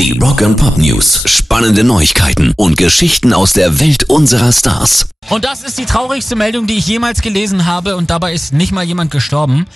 Die Rock and Pop News. Spannende Neuigkeiten und Geschichten aus der Welt unserer Stars. Und das ist die traurigste Meldung, die ich jemals gelesen habe und dabei ist nicht mal jemand gestorben.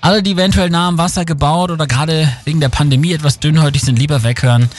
Alle, die eventuell nah am Wasser gebaut oder gerade wegen der Pandemie etwas dünnhäutig sind, lieber weghören.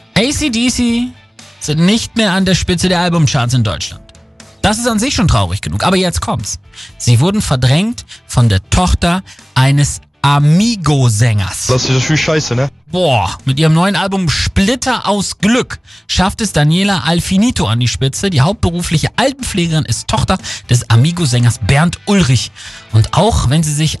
ACDC sind nicht mehr an der Spitze der Albumcharts in Deutschland. Das ist an sich schon traurig genug, aber jetzt kommt's. Sie wurden verdrängt von der Tochter eines Amigo-Sängers. Das ist natürlich scheiße, ne? Boah, mit ihrem neuen Album Splitter aus Glück schafft es Daniela Alfinito an die Spitze. Die hauptberufliche Altenpflegerin ist Tochter des Amigo-Sängers Bernd Ulrich. Und auch wenn sie sich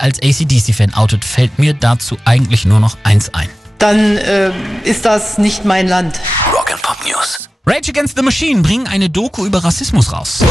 als ACDC-Fan outet, fällt mir dazu eigentlich nur noch eins ein. Dann äh, ist das nicht mein Land. Rock and Pop News. Rage Against the Machine bringen eine Doku über Rassismus raus.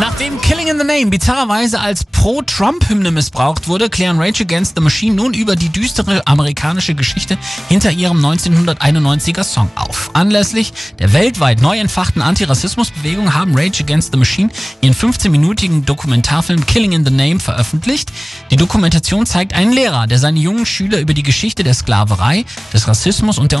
Nachdem Killing in the Name bizarrerweise als Pro-Trump-Hymne missbraucht wurde, klären Rage Against the Machine nun über die düstere amerikanische Geschichte hinter ihrem 1991er Song auf. Anlässlich der weltweit neu entfachten Antirassismusbewegung haben Rage Against the Machine ihren 15-minütigen Dokumentarfilm Killing in the Name veröffentlicht. Die Dokumentation zeigt einen Lehrer, der seine jungen Schüler über die Geschichte der Sklaverei, des Rassismus und der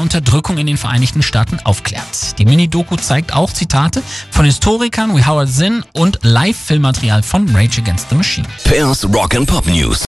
Unterdrückung in den Vereinigten Staaten aufklärt. Die Mini-Doku zeigt auch Zitate von Historikern wie Howard Zinn und Live-Filmmaterial von Rage Against the Machine. Pairs Rock and Pop News.